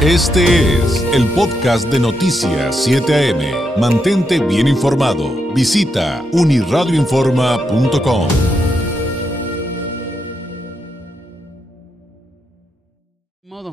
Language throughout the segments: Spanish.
Este es el podcast de Noticias 7 AM. Mantente bien informado. Visita uniradioinforma.com.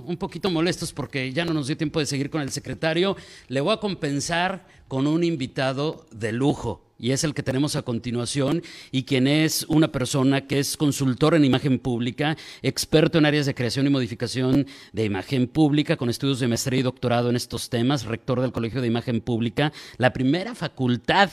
un poquito molestos porque ya no nos dio tiempo de seguir con el secretario. Le voy a compensar con un invitado de lujo y es el que tenemos a continuación y quien es una persona que es consultor en imagen pública, experto en áreas de creación y modificación de imagen pública, con estudios de maestría y doctorado en estos temas, rector del Colegio de Imagen Pública, la primera facultad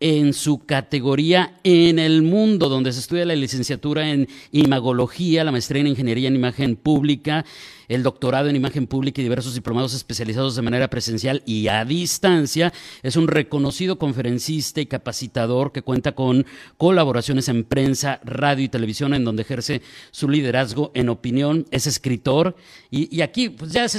en su categoría en el mundo, donde se estudia la licenciatura en imagología, la maestría en ingeniería en imagen pública, el doctorado en imagen pública y diversos diplomados especializados de manera presencial y a distancia. Es un reconocido conferencista y capacitador que cuenta con colaboraciones en prensa, radio y televisión, en donde ejerce su liderazgo en opinión. Es escritor y, aquí pues ya se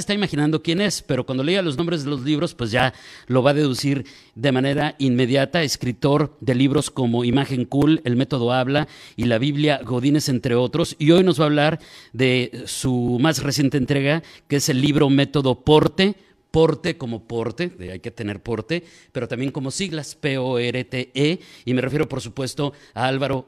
está imaginando quién es, pero cuando lea los nombres de los libros, pues ya lo va a deducir de manera inmediata. Escritor de libros como Imagen Cool, El Método Habla y la Biblia Godínez, entre otros. Y hoy nos va a hablar de su más reciente entrega, que es el libro Método Porte, porte como porte, de hay que tener porte, pero también como siglas, P-O-R-T-E, y me refiero por supuesto a Álvaro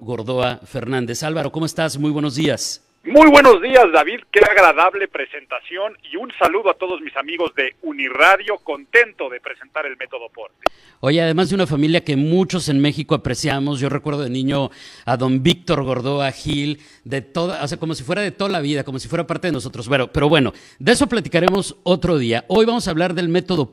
Gordoa Fernández. Álvaro, ¿cómo estás? Muy buenos días. Muy buenos días, David. Qué agradable presentación y un saludo a todos mis amigos de Uniradio. Contento de presentar el método Porte. Oye, además de una familia que muchos en México apreciamos, yo recuerdo de niño a don Víctor Gordoa Gil, de toda, o sea, como si fuera de toda la vida, como si fuera parte de nosotros. Pero, pero bueno, de eso platicaremos otro día. Hoy vamos a hablar del método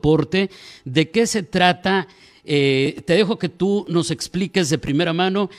Porte, de qué se trata. Eh, te dejo que tú nos expliques de primera mano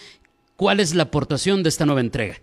cuál es la aportación de esta nueva entrega.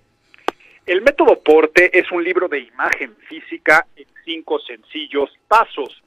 El método Porte es un libro de imagen física en cinco sencillos pasos.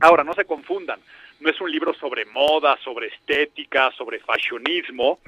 Ahora, no se confundan, no es un libro sobre moda, sobre estética, sobre fashionismo.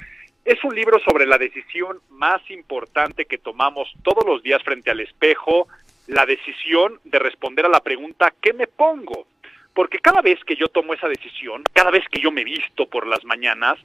Es un libro sobre la decisión más importante que tomamos todos los días frente al espejo, la decisión de responder a la pregunta ¿qué me pongo? Porque cada vez que yo tomo esa decisión, cada vez que yo me visto por las mañanas,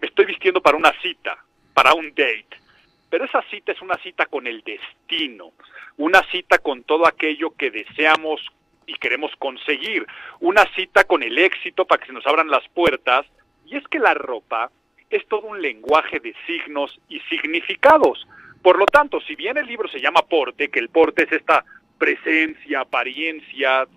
me estoy vistiendo para una cita, para un date pero esa cita es una cita con el destino, una cita con todo aquello que deseamos y queremos conseguir, una cita con el éxito para que se nos abran las puertas. Y es que la ropa es todo un lenguaje de signos y significados. Por lo tanto, si bien el libro se llama porte, que el porte es esta presencia, apariencia,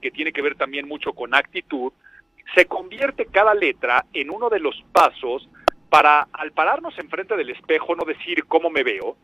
que tiene que ver también mucho con actitud, se convierte cada letra en uno de los pasos para al pararnos enfrente del espejo no decir cómo me veo,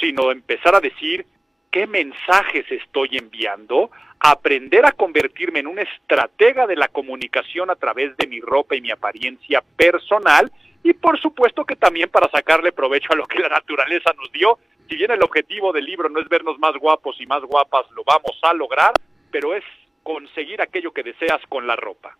sino empezar a decir qué mensajes estoy enviando, aprender a convertirme en un estratega de la comunicación a través de mi ropa y mi apariencia personal y por supuesto que también para sacarle provecho a lo que la naturaleza nos dio. Si bien el objetivo del libro no es vernos más guapos y más guapas, lo vamos a lograr, pero es conseguir aquello que deseas con la ropa.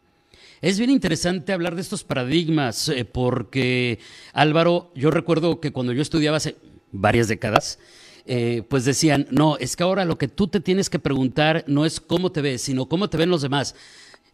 Es bien interesante hablar de estos paradigmas eh, porque, Álvaro, yo recuerdo que cuando yo estudiaba hace varias décadas, eh, pues decían, no, es que ahora lo que tú te tienes que preguntar no es cómo te ves, sino cómo te ven los demás.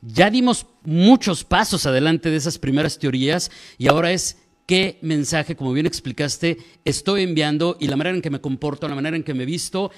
Ya dimos muchos pasos adelante de esas primeras teorías y ahora es qué mensaje, como bien explicaste, estoy enviando y la manera en que me comporto, la manera en que me visto,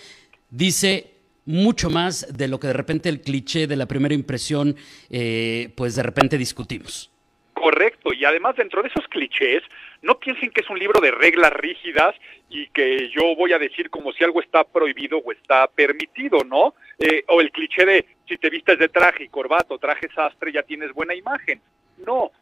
dice mucho más de lo que de repente el cliché de la primera impresión, eh, pues de repente discutimos. Correcto, y además dentro de esos clichés, no piensen que es un libro de reglas rígidas y que yo voy a decir como si algo está prohibido o está permitido, ¿no? Eh, o el cliché de si te vistes de traje y corbato, traje sastre, ya tienes buena imagen. No.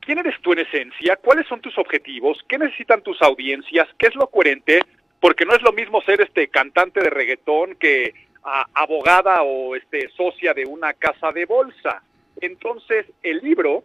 ¿Quién eres tú en esencia? ¿Cuáles son tus objetivos? ¿Qué necesitan tus audiencias? ¿Qué es lo coherente? Porque no es lo mismo ser este cantante de reggaetón que abogada o este, socia de una casa de bolsa. Entonces, el libro,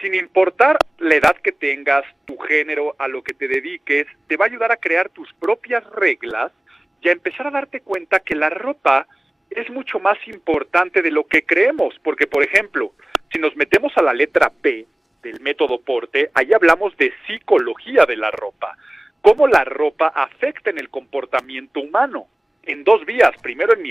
sin importar la edad que tengas, tu género, a lo que te dediques, te va a ayudar a crear tus propias reglas y a empezar a darte cuenta que la ropa es mucho más importante de lo que creemos, porque por ejemplo, si nos metemos a la letra P del método Porte, ahí hablamos de psicología de la ropa, cómo la ropa afecta en el comportamiento humano en dos vías. Primero, en mi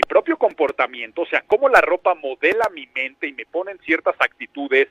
propio comportamiento, o sea, cómo la ropa modela mi mente y me pone en ciertas actitudes.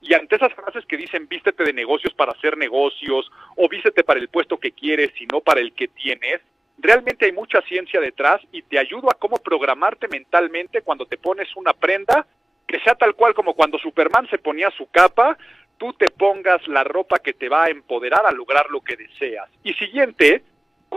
Y ante esas frases que dicen vístete de negocios para hacer negocios o vístete para el puesto que quieres y no para el que tienes, realmente hay mucha ciencia detrás y te ayudo a cómo programarte mentalmente cuando te pones una prenda que sea tal cual como cuando Superman se ponía su capa, tú te pongas la ropa que te va a empoderar a lograr lo que deseas. Y siguiente,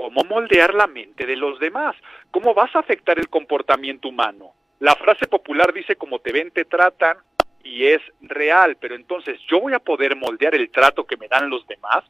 cómo moldear la mente de los demás, cómo vas a afectar el comportamiento humano. La frase popular dice como te ven, te tratan y es real, pero entonces yo voy a poder moldear el trato que me dan los demás,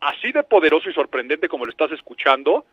así de poderoso y sorprendente como lo estás escuchando,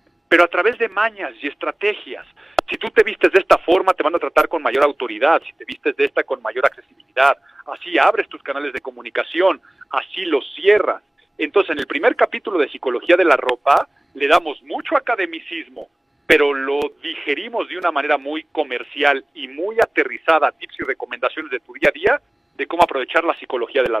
pero a través de mañas y estrategias. Si tú te vistes de esta forma, te van a tratar con mayor autoridad, si te vistes de esta con mayor accesibilidad, así abres tus canales de comunicación, así los cierras. Entonces, en el primer capítulo de Psicología de la Ropa, le damos mucho academicismo, pero lo digerimos de una manera muy comercial y muy aterrizada, tips y recomendaciones de tu día a día, de cómo aprovechar la psicología de la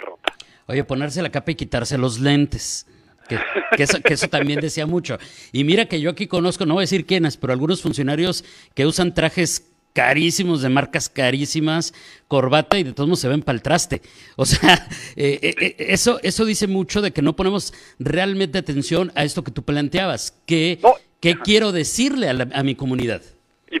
ropa. Oye, ponerse la capa y quitarse los lentes. Que, eso, también decía mucho. Y mira que yo aquí conozco, no voy a decir quiénes, pero algunos funcionarios que usan trajes carísimos, de marcas carísimas, corbata y de todos modos se ven para el traste. O sea, eh, eh, eh, eso, eso dice mucho de que no ponemos realmente atención a esto que tú planteabas. ¿Qué, ¿qué quiero decirle a, a mi comunidad? Y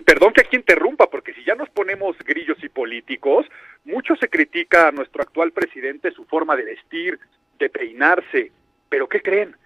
perdón que aquí interrumpa, porque si ya nos ponemos grillos y políticos, mucho se critica a nuestro actual presidente su forma de vestir, de peinarse, pero ¿qué creen?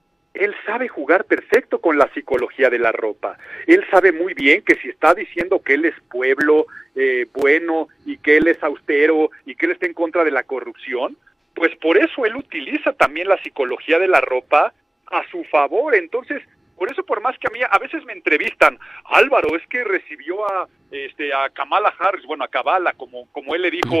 Él sabe jugar perfecto con la psicología de la ropa. Él sabe muy bien que si está diciendo que él es pueblo eh, bueno y que él es austero y que él está en contra de la corrupción, pues por eso él utiliza también la psicología de la ropa a su favor. Entonces, por eso, por más que a mí a veces me entrevistan, Álvaro, es que recibió a, este, a Kamala Harris, bueno, a Kamala, como, como él le dijo,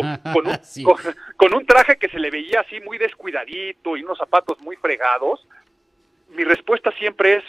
con un, con, un traje que se le veía así muy descuidadito y unos zapatos muy fregados. Mi respuesta siempre es,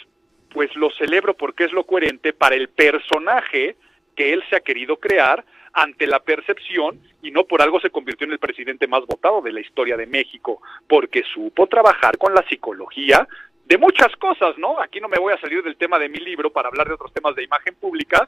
pues lo celebro porque es lo coherente para el personaje que él se ha querido crear ante la percepción y no por algo se convirtió en el presidente más votado de la historia de México, porque supo trabajar con la psicología de muchas cosas, ¿no? Aquí no me voy a salir del tema de mi libro para hablar de otros temas de imagen pública,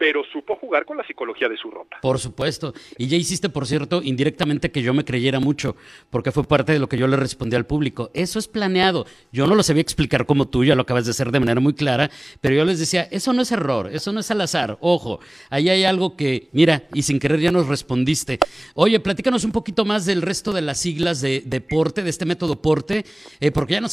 pero supo jugar con la psicología de su ropa. Por supuesto. Y ya hiciste, por cierto, indirectamente que yo me creyera mucho, porque fue parte de lo que yo le respondí al público. Eso es planeado. Yo no lo sabía explicar como tú, ya lo acabas de hacer de manera muy clara, pero yo les decía, eso no es error, eso no es al azar. Ojo, ahí hay algo que, mira, y sin querer ya nos respondiste. Oye, platícanos un poquito más del resto de las siglas de deporte, de este método porte, eh, porque ya nos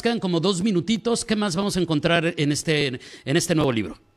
quedan como dos minutitos. ¿Qué más vamos a encontrar en este, en este nuevo libro?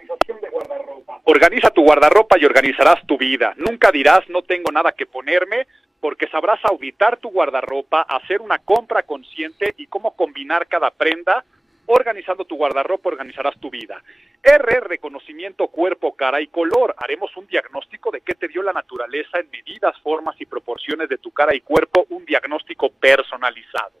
Organiza tu guardarropa y organizarás tu vida. Nunca dirás no tengo nada que ponerme porque sabrás auditar tu guardarropa, hacer una compra consciente y cómo combinar cada prenda. Organizando tu guardarropa organizarás tu vida. R, reconocimiento cuerpo, cara y color. Haremos un diagnóstico de qué te dio la naturaleza en medidas, formas y proporciones de tu cara y cuerpo, un diagnóstico personalizado.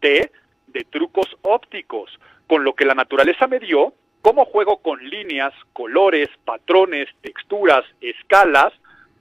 T, de trucos ópticos. Con lo que la naturaleza me dio, cómo juego con líneas, colores, patrones, texturas, escalas,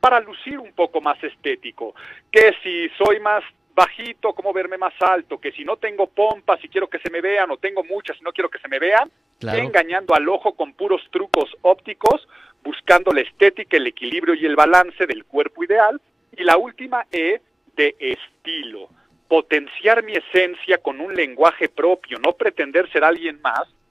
para lucir un poco más estético. Que si soy más bajito, cómo verme más alto, que si no tengo pompas y quiero que se me vean, o tengo muchas y no quiero que se me vean, engañando al ojo con puros trucos ópticos, buscando la estética, el equilibrio y el balance del cuerpo ideal. Y la última E de estilo, potenciar mi esencia con un lenguaje propio, no pretender ser alguien más,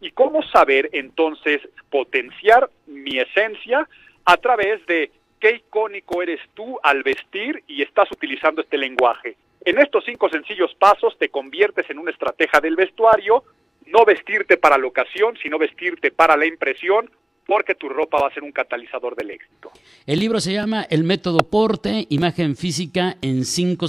y cómo saber entonces potenciar mi esencia a través de qué icónico eres tú al vestir y estás utilizando este lenguaje. En estos cinco sencillos pasos te conviertes en una estratega del vestuario, no vestirte para la ocasión, sino vestirte para la impresión, porque tu ropa va a ser un catalizador del éxito. El libro se llama El método Porte, imagen física en cinco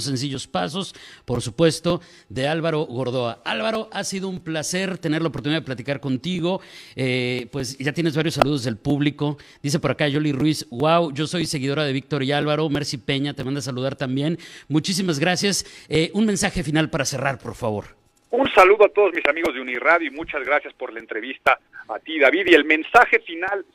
sencillos pasos, por supuesto, de Álvaro Gordoa. Álvaro, ha sido un placer tener la oportunidad de platicar contigo. Eh, pues ya tienes varios saludos del público. Dice por acá Yoli Ruiz, wow, yo soy seguidora de Víctor y Álvaro. Mercy Peña te manda a saludar también. Muchísimas gracias. Eh, un mensaje final para cerrar, por favor. Un saludo a todos mis amigos de Uniradio y muchas gracias por la entrevista a ti, David. Y el mensaje final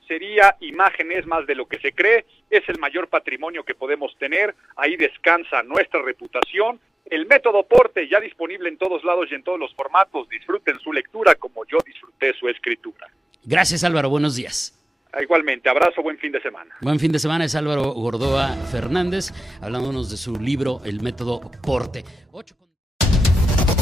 sería, imagen es más de lo que se cree, es el mayor patrimonio que podemos tener, ahí descansa nuestra reputación. El método Porte ya disponible en todos lados y en todos los formatos. Disfruten su lectura como yo disfruté su escritura. Gracias Álvaro, buenos días. Igualmente, abrazo, buen fin de semana. Buen fin de semana es Álvaro Gordoa Fernández, hablándonos de su libro El método Porte.